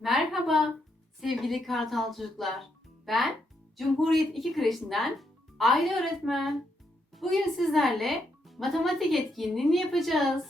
Merhaba sevgili Kartal çocuklar. Ben Cumhuriyet 2 kreşinden Aile öğretmen. Bugün sizlerle matematik etkinliğini yapacağız.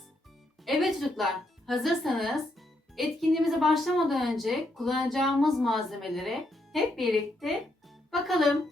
Evet çocuklar, hazırsanız etkinliğimize başlamadan önce kullanacağımız malzemelere hep birlikte bakalım.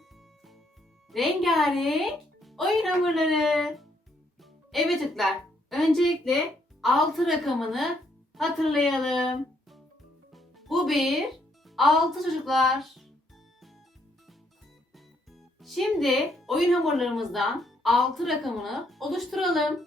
Rengarenk oyun hamurları. Evet çocuklar, öncelikle 6 rakamını hatırlayalım. Bu bir, altı çocuklar. Şimdi oyun hamurlarımızdan altı rakamını oluşturalım.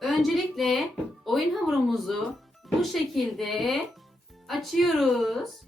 Öncelikle oyun hamurumuzu bu şekilde açıyoruz.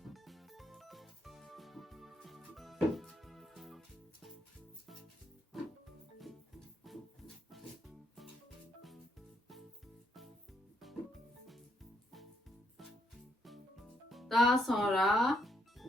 Daha sonra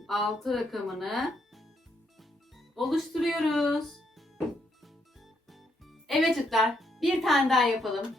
6 rakamını oluşturuyoruz. Evet çocuklar, bir tane daha yapalım.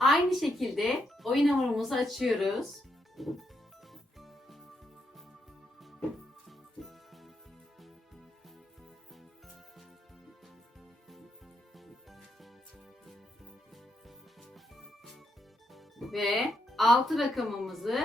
Aynı şekilde oyun hamurumuzu açıyoruz. Ve 6 rakamımızı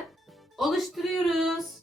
oluşturuyoruz.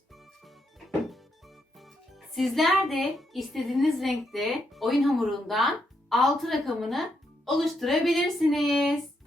Sizler de istediğiniz renkte oyun hamurundan 6 rakamını oluşturabilirsiniz.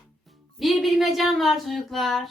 Bir bilmecem var çocuklar.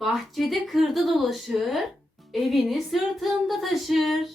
Bahçede kırda dolaşır, evini sırtında taşır.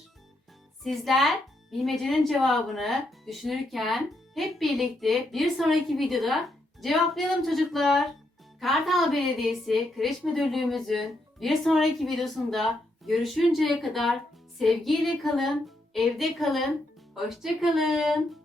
Sizler bilmecenin cevabını düşünürken hep birlikte bir sonraki videoda cevaplayalım çocuklar. Kartal Belediyesi Kreş Müdürlüğümüzün bir sonraki videosunda görüşünceye kadar sevgiyle kalın, evde kalın, hoşça kalın.